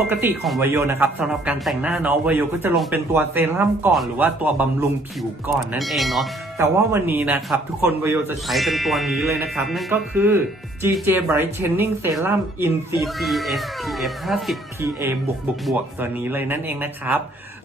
ปกติของวายโยนะครับสำหรับการแต่งหน้าเนาะวายโยก็จะลงเป็นตัวเซรั่มก่อนหรือว่าตัวบำรุงผิวก่อนนั่นเองเนาะ แต่ว่าวันนี้นะครับทุกคนวายโยจะใช้เป็นตัวนี้เลยนะครับ นั่นก็คือ GJ Brightening Serum in CC SPF 50 PA บวกบวกบวกตัวนี้เลยนั่นเองนะครับ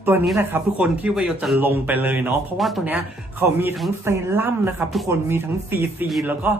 ตัวนี้แหละครับทุกคนที่วายโยจะลงไปเลยเนาะเพราะว่าตัวเนี้ยเขามีทั้งเซรั่มนะครับ ทุกคนมีทั้ง CC แล้วก็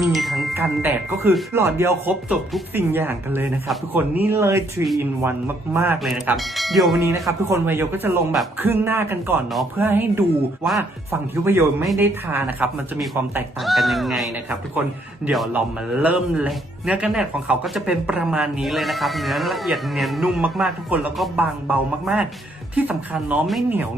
มีทั้งกันแดดก็คือหลอดเดียวครบจบทุกสิ่งอย่างกันเลยนะครับ ทุกคนนี่เลย 3 in 1 มาก ๆ เลยนะครับ เดี๋ยววันนี้นะครับ ทุกคนวายโยก็จะลงแบบครึ่งหน้ากันก่อนเนาะเพื่อให้ดูว่าฝั่งที่วายโยไม่ได้ทานะครับ มันจะมีความแตกต่างกันยังไงนะครับ ทุกคนเดี๋ยวเรามาเริ่มเลย เนื้อกันแดดของเขาก็จะเป็นประมาณนี้เลยนะครับ เนื้อละเอียดเนียนนุ่มมากๆ ทุกคนแล้วก็บางเบามากๆ ที่สำคัญเนาะไม่เหนียว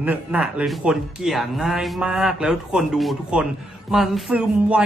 เหนอะหนะเลยทุกคนเกี่ยง่ายมากแล้วทุกคนดูทุกคน มันซึมไว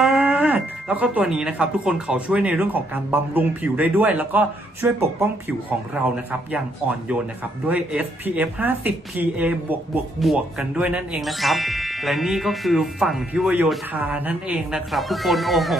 มากๆ แล้วก็ตัวนี้นะครับทุกคนเขาช่วยในเรื่องของการบำรุงผิวได้ด้วย แล้วก็ช่วยปกป้องผิวของเรานะครับอย่างอ่อนโยนนะครับด้วย SPF 50 PA บวกบวกบวกกันด้วยนั่นเองนะครับและนี่ก็คือฝั่งที่วโยธานั่นเองนะครับทุกคนโอ้โห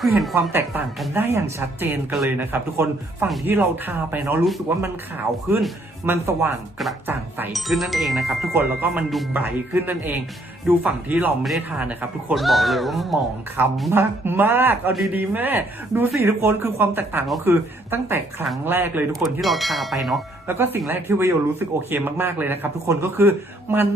คือเห็นความแตกต่างกันได้อย่างชัดเจนกันเลยนะครับ ทุกคนฝั่งที่เราทาไปเนาะรู้สึกว่ามันขาวขึ้น มันสว่างกระจ่างใสขึ้นนั่นเองนะครับ ทุกคนแล้วก็มันดูไบรท์ขึ้นนั่นเอง ดูฝั่งที่เราไม่ได้ทานะนะครับ ทุกคนบอกเลยว่าหมองค้ำมากมากเอาดีๆ แม่ ดูสิทุกคนคือความแตกต่างก็คือ ตั้งแต่ครั้งแรกเลยทุกคนที่เราทาไปเนาะแล้วก็สิ่งแรกที่วโยรู้สึกโอเคมากๆเลยนะครับ ทุกคนก็คือมัน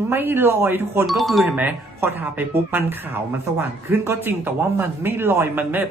ไม่ลอยทุกคนก็คือเห็นไหมพอทาไปปุ๊บมันขาวมันสว่างขึ้นก็จริง แต่ว่ามันไม่ลอยมันไม่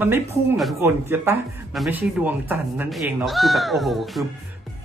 มันไม่พุ่งอะทุกคนเก็ตปะมันไม่ใช่ดวงจันทร์นั่นเองเนาะคือแบบโอ้โหคือ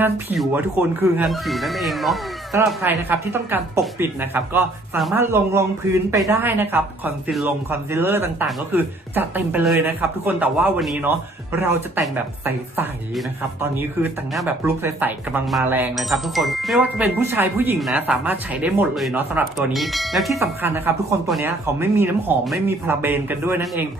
งานผิวอะทุกคนคืองานผิวนั่นเองเนาะ สำหรับใครนะครับที่ต้องการปกปิดนะครับก็สามารถลงรองพื้นไปได้นะครับคอนซีลลงคอนซีลเลอร์ต่างๆ ก็คือจัดเต็มไปเลยนะครับทุกคนแต่ว่าวันนี้เนาะเราจะแต่งแบบใสๆนะครับตอนนี้คือแต่งหน้าแบบลุคใสๆกำลังมาแรงนะครับทุกคนไม่ว่าจะเป็นผู้ชายผู้หญิงนะ สามารถใช้ได้หมดเลยเนาะสำหรับตัวนี้ แล้วที่สำคัญนะครับทุกคนตัวนี้เขาไม่มีน้ำหอมไม่มีพาราเบนกันด้วยนั่นเอง เพ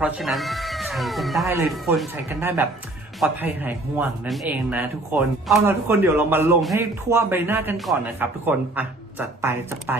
ราะฉะนั้นใช้กันได้เลยทุกคนใช้กันได้แบบ ปลอดภัยหายห่วงนั่นเองนะทุกคน เอาละทุกคนเดี๋ยวเรามาลงให้ทั่วใบหน้ากันก่อนนะครับ ทุกคน อะ จัดไปจัดไป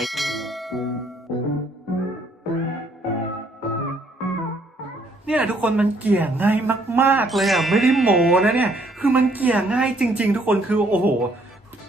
เนี่ยทุกคนมันเกี่ยง่ายมาก ๆ เลยอะไม่ได้โมนะเนี่ย คือมันเกี่ยง่ายจริง ๆ ทุกคนคือโอ้โห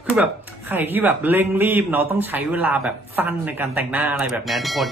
คือแบบใครที่แบบเร่งรีบเนาะต้องใช้เวลาแบบสั้นในการแต่งหน้าอะไรแบบนี้ทุกคน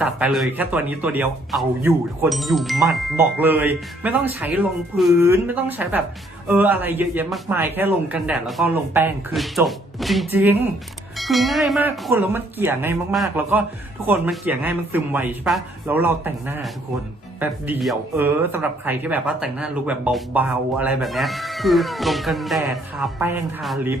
จัดไปเลยแค่ตัวนี้ตัวเดียวเอาอยู่ทุกคนอยู่หมัดบอกเลย ไม่ต้องใช้ลงพื้นไม่ต้องใช้แบบ เอออะไรเยอะแยะมากมาย แค่ลงกันแดดแล้วก็ลงแป้งคือจบจริง ๆคือง่ายมากทุกคนแล้วมันเกลี่ยง่ายมากๆ แล้วก็ทุกคนมันเกลี่ยง่ายมันซึมไวใช่ปะแล้วเราแต่งหน้าทุกคนแบบเดียว เออสำหรับใครที่แบบว่าแต่งหน้าลุคแบบเบาๆอะไรแบบนี้คือลงกันแดดทาแป้งทาลิป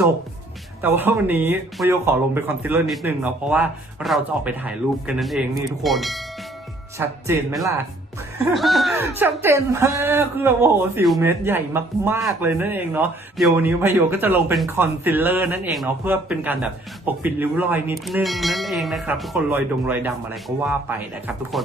จบ แต่ว่าวันนี้วโยขอลงเป็นคอนซีลเลอร์นิดนึงเนาะเพราะว่าเราจะออกไปถ่ายรูปกันนั่นเองนี่ทุกคน ชัดเจนไหมล่ะ ชัดเจนมากคือแบบโอ้โหสิวเม็ดใหญ่มากๆเลยนั่นเองเนาะเดี๋ยววันนี้พโยก็จะลงเป็นคอนซีลเลอร์นั่นเองเนาะเพื่อเป็นการแบบปกปิดริ้วรอยนิดนึงนั่นเองนะครับทุกคนรอยดงรอยดำอะไรก็ว่าไปนะครับทุกคน